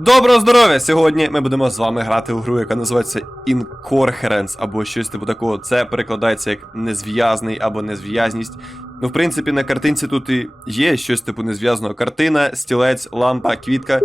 Доброго здоров'я! Сьогодні ми будемо з вами грати у гру, яка називається Incoherence або щось типу такого. Це перекладається як незв'язний або незв'язність. Ну, в принципі, на картинці тут і є щось типу незв'язного. Картина, стілець, лампа, квітка.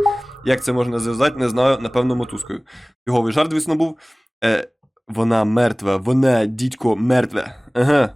Як це можна зв'язати, не знаю, напевно, мотузкою. Його жарт, звісно, був. Е, вона мертва, вона, дідько, мертва. Ага.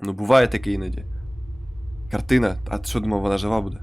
Ну, буває таке іноді. Картина, а що думав, вона жива буде?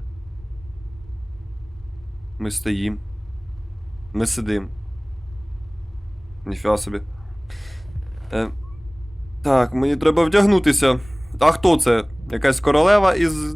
Ми стоїм. Ми сидим. Ніфіга собі. Е, так, мені треба вдягнутися. А хто це? Якась королева із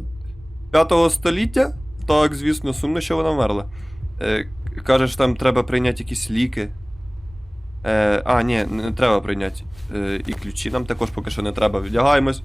5 століття? Так, звісно, сумно, що вона вмерла. Е, кажеш, там треба прийняти якісь ліки. Е, а, ні, не треба прийняти. Е, і ключі нам також поки що не треба. Вдягаємось.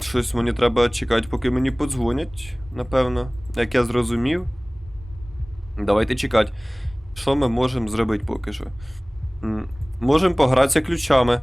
Щось мені треба чекати, поки мені подзвонять, напевно. Як я зрозумів. Давайте чекати. Що ми можемо зробити поки що? Можемо погратися ключами.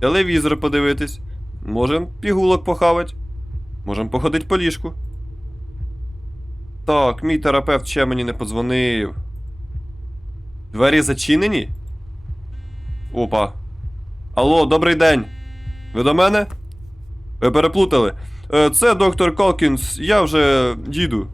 Телевізор подивитись. Можемо пігулок похавати. Можемо походити по ліжку. Так, мій терапевт ще мені не подзвонив. Двері зачинені? Опа. Алло, добрий день. Ви до мене? Ви переплутали. Е, Це доктор Колкінс, я вже їду.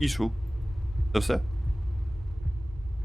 Ішу. Це все?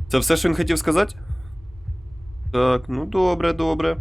Це все, що він хотів сказати? Так, ну добре, добре.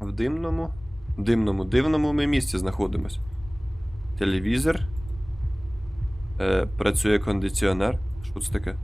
В димному. Димному, дивному ми місці знаходимось. Телевізор. Е, працює кондиціонер. Що це таке?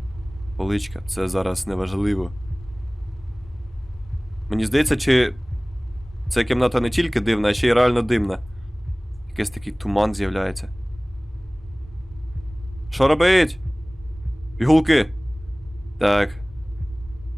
Поличка. Це зараз неважливо. Мені здається, чи ця кімната не тільки дивна, а ще й реально димна. Якийсь такий туман з'являється. Що робить? Пігулки. Так.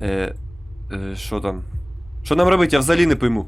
Е, е, що там? Що нам робити? Я взагалі не пойму.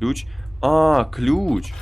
Ключ? А, ключ.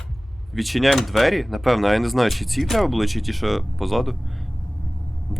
Відчиняємо двері? Напевно, а я не знаю, чи ці треба було, чи ті, що позаду.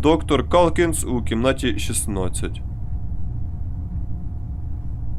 Доктор Калкінс у кімнаті 16.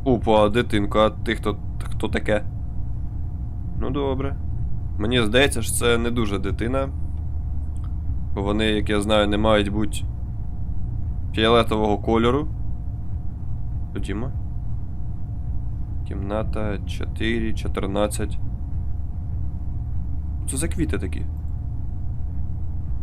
Опа, дитинка, а ти хто, хто таке? Ну добре. Мені здається, що це не дуже дитина. Бо вони, як я знаю, не мають бути фіолетового кольору. Ходімо. Кімната 4, 14. Що за квіти такі?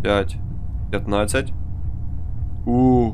5, 15. У.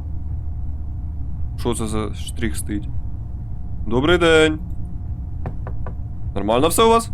Що це за штрих стоїть? Добрий день. Нормально все у вас?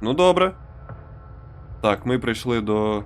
Ну добре. Так, ми прийшли до.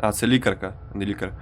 А, це лікарка, не лікар.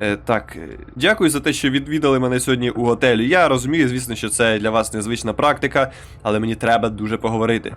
Е, так, е, дякую за те, що відвідали мене сьогодні у готелі. Я розумію, звісно, що це для вас незвична практика, але мені треба дуже поговорити.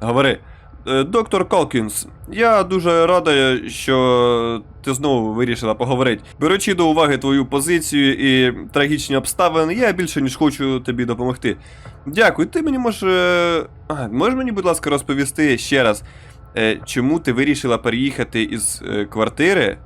Говори. Е, Доктор Колкінс, я дуже рада, що ти знову вирішила поговорити. Беручи до уваги твою позицію і трагічні обставини, я більше ніж хочу тобі допомогти. Дякую, ти мені можеш. е, А, можеш мені, будь ласка, розповісти ще раз, е, чому ти вирішила переїхати із квартири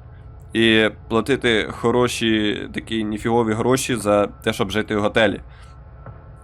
і платити хороші такі ніфігові гроші за те, щоб жити в готелі?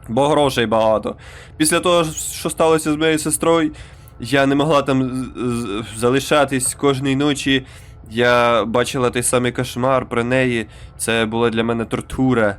Бо грошей багато. Після того, що сталося з моєю сестрою, я не могла там залишатись кожної ночі. Я бачила той самий кошмар про неї. Це була для мене тортура.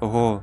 Ого,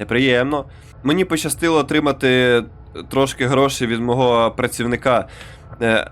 неприємно. Мені пощастило отримати трошки грошей від мого працівника. Е,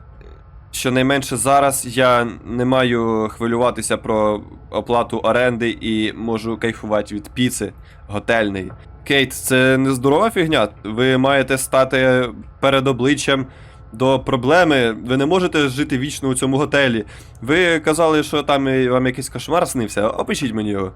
Щонайменше зараз я не маю хвилюватися про оплату оренди і можу кайфувати від піци готельної. Кейт, це не здорова фігня. Ви маєте стати перед обличчям до проблеми. Ви не можете жити вічно у цьому готелі. Ви казали, що там вам якийсь кошмар снився. Опишіть мені його.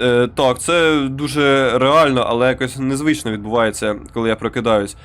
Е, так, це дуже реально, але якось незвично відбувається, коли я прокидаюсь.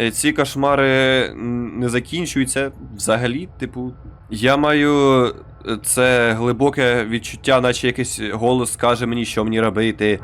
Е, ці кошмари не закінчуються взагалі. Типу, я маю е, це глибоке відчуття, наче якийсь голос скаже мені, що мені робити.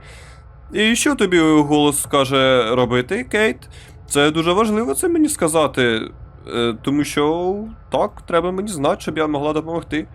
І що тобі голос скаже робити, Кейт? Це дуже важливо це мені сказати. Е, Тому що так, треба мені знати, щоб я могла допомогти.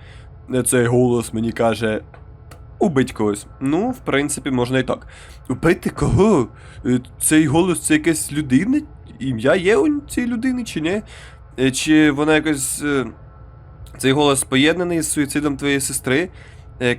Е, Цей голос мені каже. Убить когось. Ну, в принципі, можна і так. Убити кого? Е, Цей голос це якась людина? Ім'я є у цієї людини чи ні? Чи вона якось. Цей голос поєднаний з суїцидом твоєї сестри.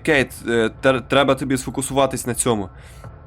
Кейт, треба тобі сфокусуватись на цьому.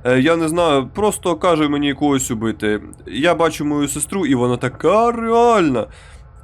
Е, Я не знаю, просто каже мені когось убити. Я бачу мою сестру, і вона така реальна.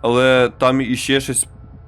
Але там іще щось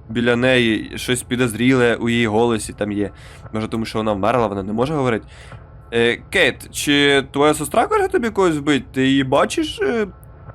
біля неї, щось підозріле у її голосі там є. Може, тому що вона вмерла, вона не може говорити. Е, Кейт, чи твоя сестра каже тобі когось вбити? Ти її бачиш? е,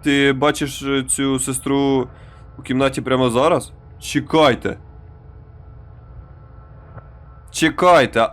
Ти бачиш цю сестру у кімнаті прямо зараз? Чекайте. Чекайте.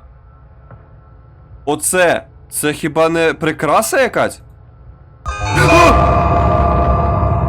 Оце. Це хіба не прикраса якась?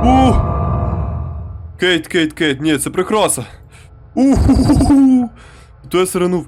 Ух! Кейт, Кейт, Кейт, ні, це прикраса. Уху! То я сиранув.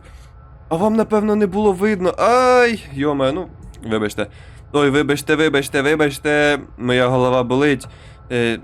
А вам, напевно, не було видно. Ай! Йоме, ну, вибачте. Ой, вибачте, вибачте, вибачте, моя голова болить. Е,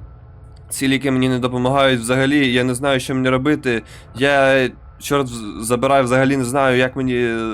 ці ліки мені не допомагають взагалі, я не знаю, що мені робити. Я, чорт забираю, взагалі не знаю, як мені е,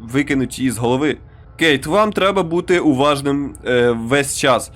викинуть її з голови. Кейт, вам треба бути уважним е, весь час.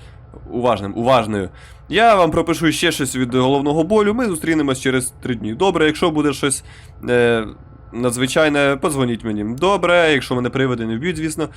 Уважним, уважною. Я вам пропишу ще щось від головного болю. Ми зустрінемось через три дні. Добре, якщо буде щось е, надзвичайне, подзвоніть мені. Добре, якщо мене приводи не вб'ють, звісно.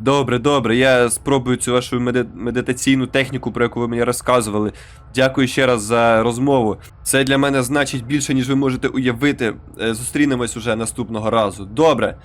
Добре, добре, я спробую цю вашу меди- медитаційну техніку, про яку ви мені розказували. Дякую ще раз за розмову. Це для мене значить більше, ніж ви можете уявити. Е, Зустрінемось уже наступного разу. Добре.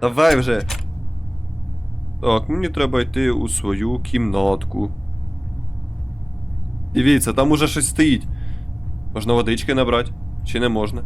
Давай вже. Так, мені треба йти у свою кімнатку. Дивіться, там уже щось стоїть. Можна водички набрати? Чи не можна?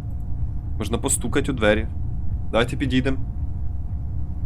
Можна постукати у двері. Давайте підійдемо.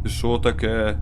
Що таке?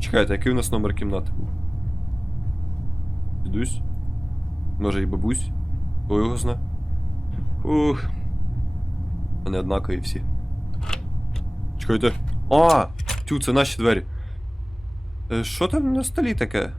Чекайте, який у нас номер кімнати? Дідусь? Може і бабусь? Хто його зна? Ух. Вони однакові всі. Чекайте. А! Тю, це наші двері. Е, Що там на столі таке?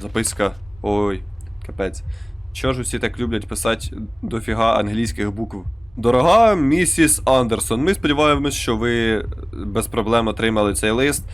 Записка. Ой, капець. Чого ж усі так люблять писати дофіга англійських букв? Дорога місіс Андерсон, ми сподіваємось, що ви без проблем отримали цей лист.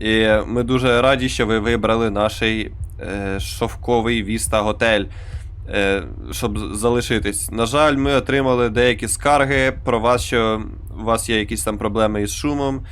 І ми дуже раді, що ви вибрали наш е, шовковий Віста готель, е, щоб залишитись. На жаль, ми отримали деякі скарги про вас, що у вас є якісь там проблеми із шумом,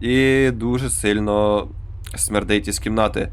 і дуже сильно смердить із кімнати.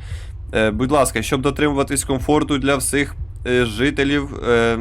Е, будь ласка, щоб дотримуватись комфорту для всіх е, жителів, е,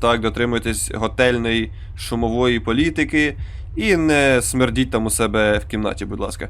так, дотримуйтесь готельної шумової політики і не смердіть там у себе в кімнаті, будь ласка.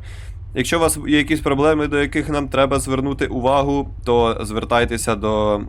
Якщо у вас є якісь проблеми, до яких нам треба звернути увагу, то звертайтеся до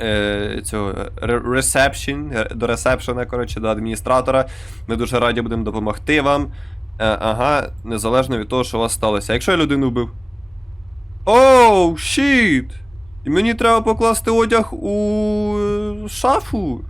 е, цього ре- reception, е, до ресепшена, коротше, до адміністратора. Ми дуже раді будемо допомогти вам. Е, ага, незалежно від того, що у вас сталося. Якщо я людину вбив. Оу, щіт! І мені треба покласти одяг у е, шафу.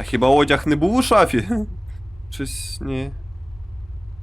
А хіба одяг не був у шафі? Щось ні.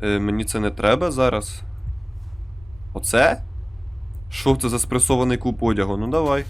Е, мені це не треба зараз. Оце? Що це за спресований куп одягу? Ну давай.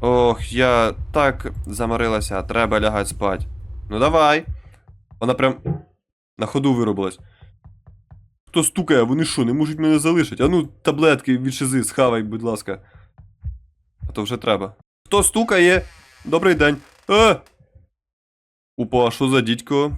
Ох, я так заморилася, треба лягати спать. Ну давай. Вона прям на ходу виробилась. Хто стукає, вони що, не можуть мене залишити? А ну, таблетки від шизи, схавай, будь ласка. А то вже треба. Хто стукає? Добрий день. А! Опа, що за дідько?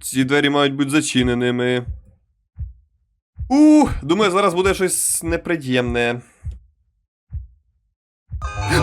Ці двері мають бути зачиненими. Ух, думаю, зараз буде щось неприємне.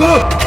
А!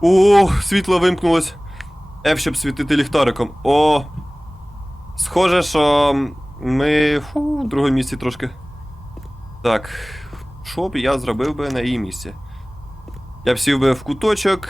О, світло вимкнулось. F, щоб світити ліхтариком. О! Схоже, що ми фу, в другому місці трошки. Так. Що б я зробив би на її місці? Я б сів би в куточок.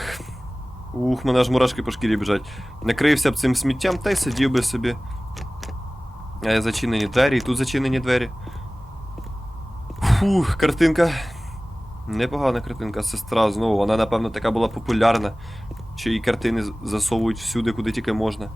Ух, мене аж мурашки по шкірі біжать. Накрився б цим сміттям та й сидів би собі. Е, Зачинені двері, і тут зачинені двері. Фух, картинка. Непогана картинка, сестра знову. Вона, напевно, така була популярна. Її картини засовують всюди, куди тільки можна.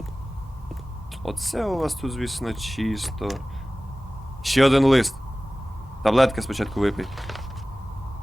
Оце у вас тут, звісно, чисто. Ще один лист. Таблетки спочатку випий.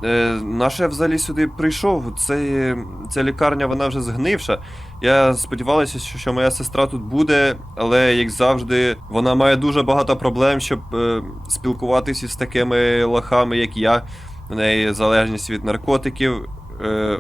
Е, наше я взагалі сюди прийшов. Це, ця лікарня, вона вже згнивша. Я сподівалася, що, що моя сестра тут буде, але, як завжди, вона має дуже багато проблем, щоб е, спілкуватися з такими лохами, як я. В неї залежність від наркотиків, е,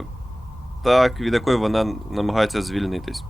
так, від якої вона намагається звільнитись.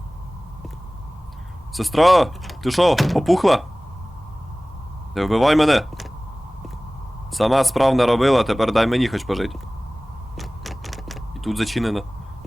Сестра, ти що, опухла? Не вбивай мене. Сама справ не робила, тепер дай мені хоч пожити. І тут зачинено.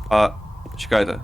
А, чекайте.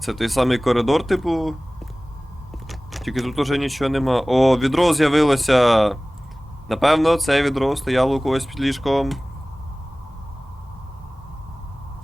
Це той самий коридор, типу. Тільки тут уже нічого нема. О, відро з'явилося. Напевно, це відро стояло у когось під ліжком.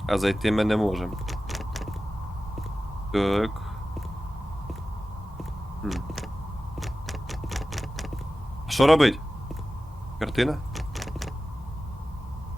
А зайти ми не можемо. Так. Хм. Що робить? Картина?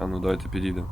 А ну давайте підійдемо.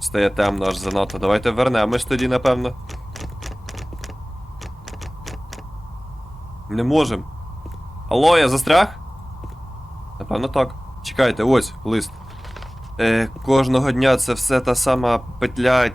Стає темно аж занадто. Давайте вернемось тоді, напевно. Не можем. Алло, я застряг? Напевно, так. Чекайте, ось лист. Е, кожного дня це все та сама петля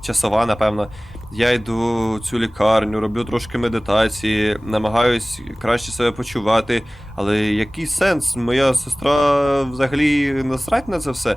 часова, напевно. Я йду в цю лікарню, роблю трошки медитації, намагаюсь краще себе почувати. Але який сенс? Моя сестра взагалі насрать на це все.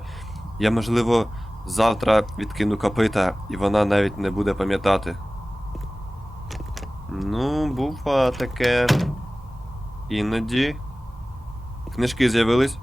Я, можливо, завтра відкину копита, і вона навіть не буде пам'ятати. Ну, бува таке. Іноді. Книжки з'явились.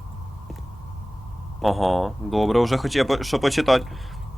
Ага, добре, вже хоч є що почитати.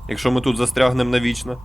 Якщо ми тут застрягнемо навічно.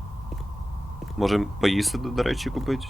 Можемо поїсти, до речі, купити.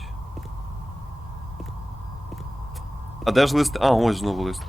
А де ж лист? А, ось знову лист.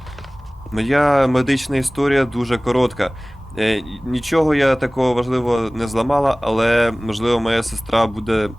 Моя медична історія дуже коротка. Е, нічого я такого важливого не зламала, але можливо моя сестра буде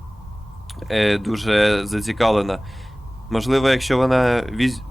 е, дуже зацікавлена. Можливо, якщо вона віз...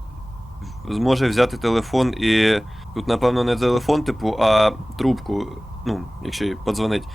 зможе взяти телефон і. Тут, напевно, не телефон, типу, а трубку, ну, якщо їй подзвонить.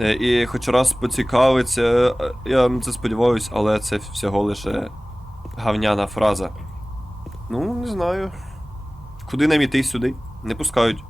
Е, І хоч раз поцікавиться, е, я на це сподіваюсь, але це всього лише гавняна фраза. Ну, не знаю. Куди нам іти сюди? Не пускають.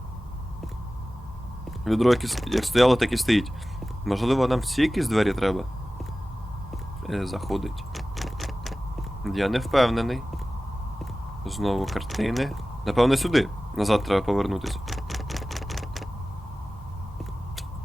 Відро як, стояло, так і стоїть. Можливо, нам в ці якісь двері треба? Е, заходить. Я не впевнений. Знову картини. Напевно, сюди. Назад треба повернутися.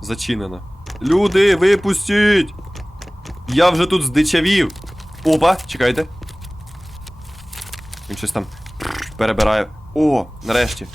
Зачинено. Люди, випустіть! Я вже тут здичавів! Опа, чекайте. Він щось там перебирає. О, нарешті.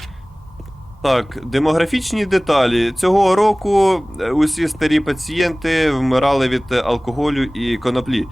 Так, демографічні деталі. Цього року е, усі старі пацієнти вмирали від алкоголю і коноплі.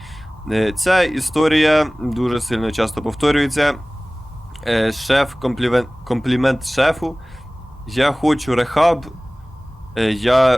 Е, Ця історія дуже сильно часто повторюється. Е, Шеф, комплімент, комплімент шефу. Я хочу рехаб. Е, Я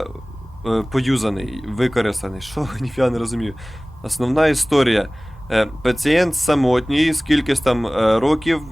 е, поюзаний, використаний. Що? Ніфіга не розумію. Основна історія. Е, Пацієнт самотній, скільки там е, років.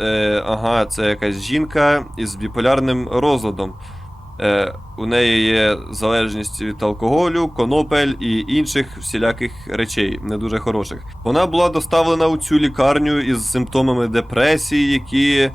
Е, Ага, це якась жінка із біполярним розладом. Е, У неї є залежність від алкоголю, конопель і інших всіляких речей, не дуже хороших. Вона була доставлена у цю лікарню із симптомами депресії, які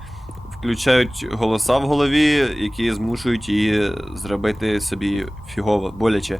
включають голоса в голові, які змушують її зробити собі фігово, боляче.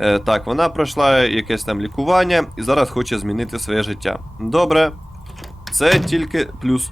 Е, так, вона пройшла якесь там лікування і зараз хоче змінити своє життя. Добре. Це тільки плюс.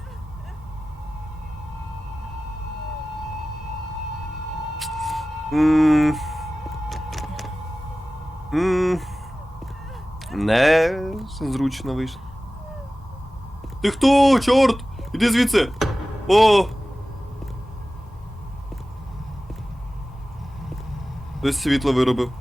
М. М. Не зручно вийшло. Ти хто, чорт? Іди звідси. О! Хтось світло виробив.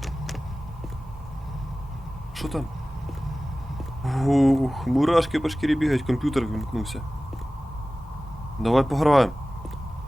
Що там? Ух, мурашки по шкірі бігають, комп'ютер вимкнувся. Давай пограємо.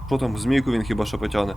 Що там, змійку він хіба що потягне.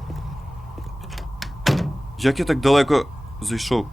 Як я так далеко зайшов?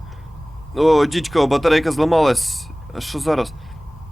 О, дідько, батарейка зламалась. А що зараз?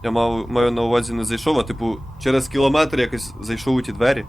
Я мав, маю на увазі не зайшов, а типу через кілометр якось зайшов у ті двері.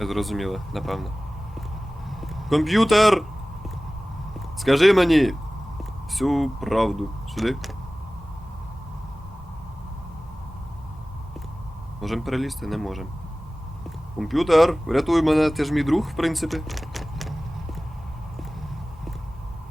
Я зрозуміло, напевно. Комп'ютер! Скажи мені всю правду. Сюди. Можем перелізти? Не можем. Комп'ютер, врятуй мене, ти ж мій друг, в принципі.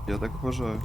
Я так вважаю.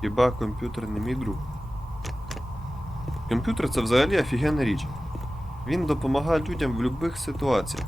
Хіба комп'ютер не мій друг? Комп'ютер це взагалі офігенна річ. Він допомагає людям в будь-яких ситуаціях.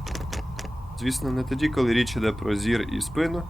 Звісно, не тоді, коли річ іде про зір і спину.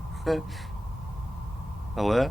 Але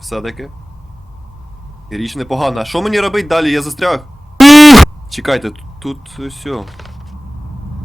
все-таки. Річ непогана. Що мені робить далі? Я застряг. Чекайте, тут все.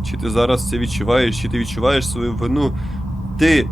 Чи ти зараз це відчуваєш, чи ти відчуваєш свою вину? Ти,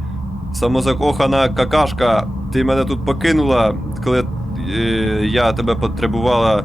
самозакохана какашка, ти мене тут покинула, коли е, я тебе потребувала.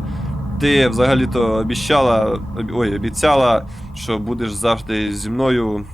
Ти взагалі-то обіщала, ой, обіцяла, що будеш завжди зі мною.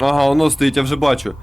Ага, воно стоїть, я вже бачу.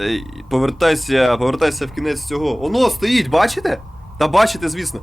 Е, Повертайся, повертайся в кінець цього. Воно стоїть, бачите? Та бачите, звісно.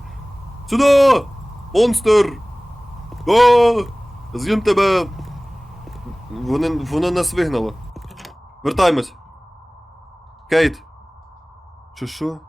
Сюди! Монстр! А! З'їм тебе! Вони, воно нас вигнало. Вертаємось. Кейт. Що що?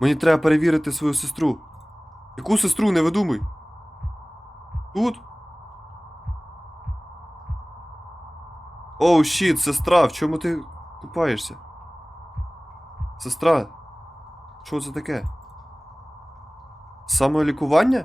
Мені треба перевірити свою сестру. Яку сестру не видумуй? Тут? Оу, щіт, сестра, в чому ти купаєшся? Сестра? Що це таке? Самолікування?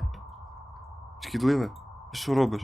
Шкідливе? Ти що робиш?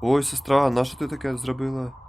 Ой, сестра, на що ти таке зробила?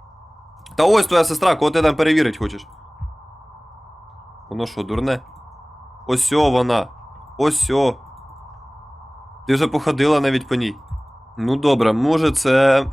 Та ось твоя сестра, кого ти там перевірить хочеш? Воно що, дурне? Ось о вона. Ось о. Ти вже походила навіть по ній. Ну добре, може це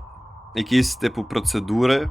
якісь типу процедури.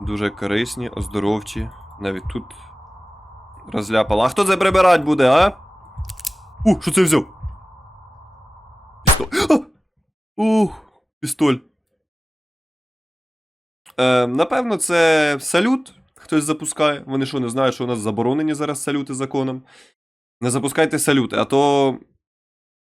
Дуже корисні, оздоровчі. Навіть тут розляпала. А хто це прибирать буде, а? У, що це взяв? Пістоль. Ух, пістоль. Е, напевно, це салют. Хтось запускає. Вони що, не знають, що у нас заборонені зараз салюти законом. Не запускайте салюти, а то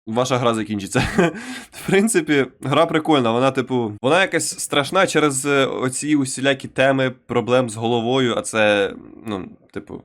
ваша гра закінчиться. В принципі, гра прикольна. Вона, типу, вона якась страшна через е, оці усілякі теми проблем з головою, а це, ну, типу,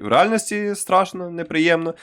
в реальності страшно, неприємно.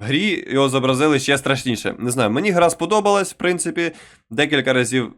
В грі його зобразили ще страшніше. Не знаю, мені гра сподобалась, в принципі, декілька разів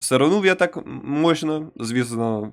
сиранув я так мощно, звісно,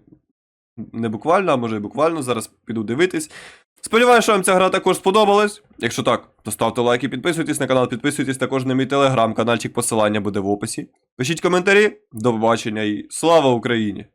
не буквально, а може і буквально. Зараз піду дивитись. Сподіваюся, що вам ця гра також сподобалась. Якщо так, то ставте лайки, підписуйтесь на канал, підписуйтесь також на мій телеграм, каналчик посилання буде в описі. Пишіть коментарі, до побачення і слава Україні!